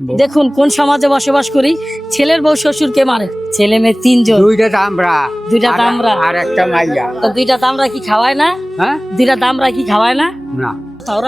দেখুন কোন সমাজে বসবাস করি ছেলের বউ শ্বশুরকে মারে? ছেলে মেয়ে তিনজন। দুইটা দামরা। দুইটা দামরা। আর একটা মাইয়া। তো দুইটা দামরা কি খাওয়ায় না? হ্যাঁ? দুইটা দামরা কি খাওয়ায় না? না।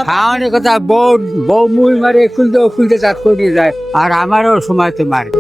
খাওয়ানোর কথা বউ বউ মুই মারে খুলতে খুলতে করে যায় আর আমারও সময় তো মারে।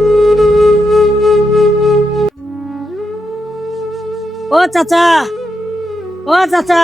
ও চাচা ও চাচা।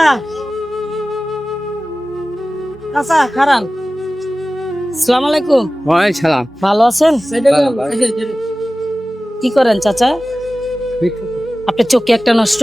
চাচা খারান আসসালামু আলাইকুম। সালাম। ভালো আছেন? কি করেন চাচা? আপনার চোখে একটা নষ্ট?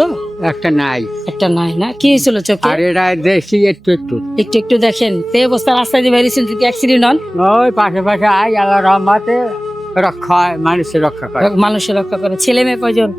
একটা নাই। একটা নাই না? কি হয়েছিল চোখে? আর দেখছি একটু একটু। একটু একটু দেখেন। তে অবস্থা রাস্তায় দিয়ে বেরিয়েছেন যদি অ্যাক্সিডেন্ট হন? ওই পাশে পাশে আই আল্লাহ রহমাতে রক্ষা হয় মানুষের রক্ষা করে। মানুষের রক্ষা করে। ছেলে মেয়ে কয়জন?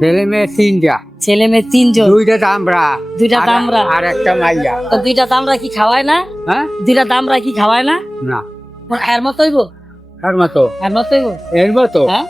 ছেলে মেয়ে তিনটা। ছেলে মেয়ে তিনজন। দুইটা দামরা। দুইটা দামরা। আর একটা মাইয়া। তো দুইটা দামরা কি খাওয়ায় না? হ্যাঁ? দুইটা দামরা কি খাওয়ায় না? না। এর মতো হইব? তার মতো এর মতো হইব? এর মতো হ্যাঁ?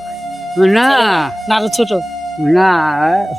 না। না ছোট। না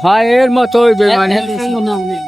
হয় এর মতো হইবে মানে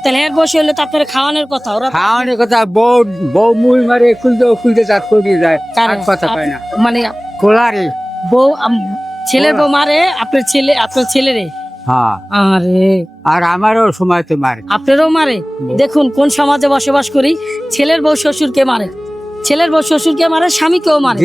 তাহলে এর বসে হলে তারপরে খাওয়ানোর কথা ওরা খাওয়ানোর কথা বউ বউ মুই মারে খুলতে খুলতে চাট করে যায়। আর কথা পায় না। মানে কোলারে। বউ আম- ছেলের বউ মারে আপনার ছেলে আপনার ছেলেরে হ্যাঁ। আরে। আর আমারও সময় তো মারে। আপনারও মারে। দেখুন কোন সমাজে বসবাস করি ছেলের বউ শ্বশুরকে মারে। ছেলের বউ শ্বশুরকে মারে স্বামীকেও মারে।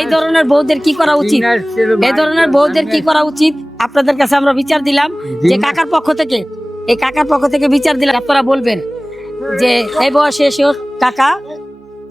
এই ধরনের বউদের কি করা উচিত? এই ধরনের বউদের কি করা উচিত? আপনাদের কাছে আমরা বিচার দিলাম যে কাকার পক্ষ থেকে এই কাকার পক্ষ থেকে বিচার দিলাম। আপনারা বলবেন যে এই বয়সে এসেও কাকা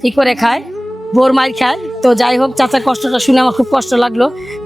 কি করে খায়? বোর মার খায়? তো যাই হোক চাচার কষ্টটা শুনে আমার খুব কষ্ট লাগল।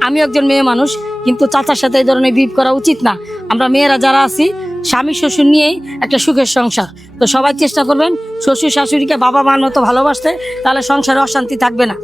আমি একজন মেয়ে মানুষ কিন্তু চাচার সাথে এই ধরনের বিপ করা উচিত না। আমরা মেয়েরা যারা আছি স্বামী শ্বশুর নিয়েই একটা সুখের সংসার। তো সবাই চেষ্টা করবেন শ্বশুর শাশুড়িকে বাবা মার মতো ভালোবাসতে তাহলে সংসারে অশান্তি থাকবে না।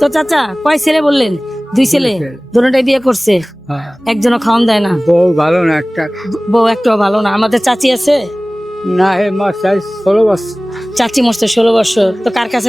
তো চাচা কয় ছেলে বললেন? দুই ছেলে। দুটোটাই বিয়ে করছে। হ্যাঁ। একজনও খাওয়ান দেয় না। বউ ভালো না একটা। বউ একটু ভালো না। আমাদের চাচি আছে? না হে ষোলো বছর। চাচি ষোলো বছর। তো কার কাছে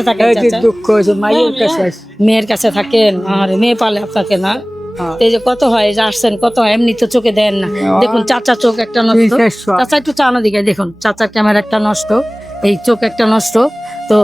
দুঃখ হয়েছে মায়ের কাছে মেয়ের কাছে থাকেন। আর মেয়ে পালে আপনাকে না? এই যে কত হয় যে আসছেন কত হয় এমনি তো চোখে দেন না। দেখুন চাচা চোখ একটা নষ্ট। চাচা একটু চানো দিকে দেখুন চাচার ক্যামেরা একটা নষ্ট এই চোখ একটা নষ্ট। তো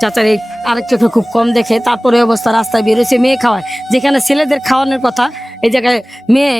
চাচার এই আরেক চোখে খুব কম দেখে তারপরে অবস্থা রাস্তায় বেরোচ্ছে মেয়ে খাওয়ায়। যেখানে ছেলেদের খাওয়ানোর কথা এই জায়গায় মেয়ে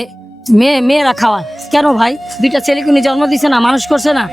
মেয়ে মেয়েরা খাওয়ায়। কেন ভাই? দুইটা ছেলেকে উনি জন্ম দিছে না মানুষ করছে না?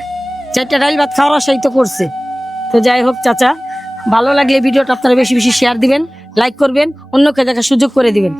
চারটা ডাইল ভাত খাওয়ার আশাই তো করছে। তো যাই হোক চাচা ভালো লাগলে ভিডিওটা আপনারা বেশি বেশি শেয়ার দিবেন লাইক করবেন অন্যকে দেখার সুযোগ করে দিবেন।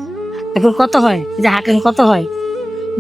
এখন কত হয়? যে হাটেন কত হয়?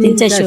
তিন চারশো।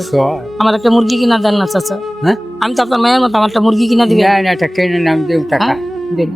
আমার একটা মুরগি কিনা দেন না চাচা। হ্যাঁ? আমি তো আপনার মায়ের মতো আমার একটা মুরগি কিনা দিবেন। না না এটা কেনে নাম দেব টাকা। হ্যাঁ? দেন।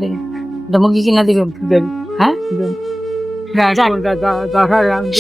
একটা মুরগি কিনা দিবেন। হ্যাঁ?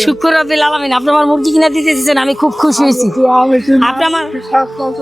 শুক্র রবিল আলামিন আপনি আমার মুরগি কিনা দিতে দিয়েছেন আমি খুব খুশি হয়েছি। আপনি আমার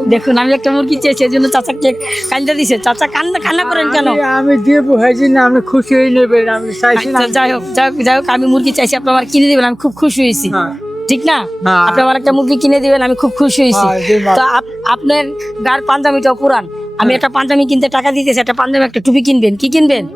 দেখুন আমি একটা মুরগি চেয়েছি এই জন্য চাচাকে কান্দা দিছে। চাচা কান্না কান্না করেন কেন? আমি- আমি দিয়ে না আপনি খুশি হয়ে নেবেন আমি চাইছি আচ্ছা, যাই হোক যাই হোক যাই হোক আমি মুরগি চাইছি আপনি আমার কিনে দিবেন আমি খুব খুশি হয়েছি। হ্যাঁ। ঠিক না? হ্যাঁ। আপনি আমার একটা মুরগি কিনে দিবেন আমি খুব খুশি হয়েছি। হ্যাঁ, তো আপ- আপনার গার পাঞ্জাবিটাও পুরান। আমি একটা পাঞ্জাবি কিনতে টাকা দিতেছি একটা পাঞ্জাবি একটা টুপি কিনবেন। কি কিনবেন?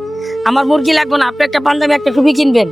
আমার মুরগি লাগবে না আপনি একটা পাঞ্জাবি একটা টুপি কিনবেন।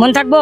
মন থাকব?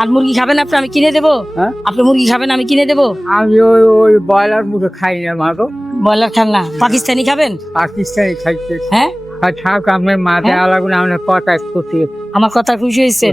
আর মুরগি খাবেন আপনি আমি কিনে দেবো? হ্যাঁ? আপনি মুরগি খাবেন আমি কিনে দেবো? আমি ওই ওই ব্রয়লার মুখে খাই না মাগো ব্রয়লার খান না। পাকিস্তানি খাবেন? পাকিস্তানি খাইতে। হ্যাঁ? থাক আপনার মাথায় আলাগুন আপনার কথা খুশি। আমার কথা খুশি হয়েছে।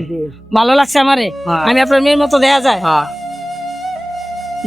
ভালো লাগছে আমারে? হ্যাঁ। আমি আপনার মেয়ের মতো দেখা যায়? হ্যাঁ।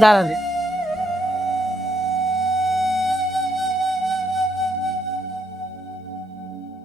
দাঁড়ান।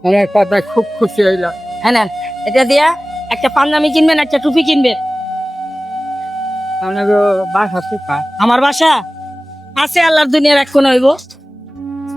আমার কথা খুব খুশি হইলাম। হ্যাঁ এটা দিয়া একটা পাঞ্জাবি কিনবেন একটা টুপি কিনবেন। আমার বাসা? আছে আল্লাহর দুনিয়ার এক কোণে হইব।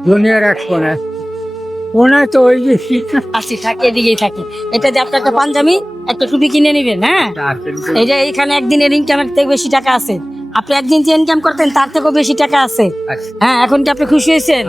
দুনিয়ার এক কোণে। কোণে তো ওই যে আসি থাকে এদিকেই থাকে। এটা দিয়ে আপনার একটা পাঞ্জাবি একটা টুপি কিনে নিবেন হ্যাঁ? এই যে এইখানে একদিনের ইনকামের থেকে বেশি টাকা আছে। আপনি একদিন যে ইনকাম করতেন তার থেকেও বেশি টাকা আছে। আচ্ছা, হ্যাঁ এখন কি আপনি খুশি হয়েছেন?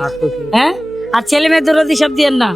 হ্যাঁ? আর ছেলে মেয়ের দরদি সব দিয়েন না।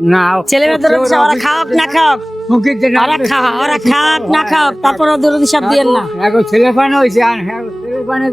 না ছেলে সব ওরা খাওয়াক না যে না- ওরা খাওয়া ওরা খাওয়াক না খাওয়াক তারপর দরদি সব দিয়েন না। এখন হয়েছে আর হ্যাঁ,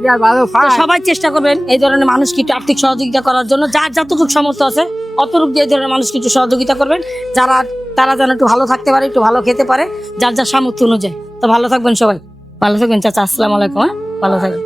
যা ভালো সবাই চেষ্টা করবেন এই ধরনের মানুষকে একটু আর্থিক সহযোগিতা করার জন্য। যার যতটুকু সামর্থ্য আছে অতটুকু দিয়ে এই ধরনের মানুষকে একটু সহযোগিতা করবেন। যারা তারা যেন একটু ভালো থাকতে পারে একটু ভালো খেতে পারে যার যার সামর্থ্য অনুযায়ী। তো ভালো থাকবেন সবাই। ভালো থাকবেন চাচা আসসালামু আলাইকুম হ্যাঁ? ভালো থাকবেন।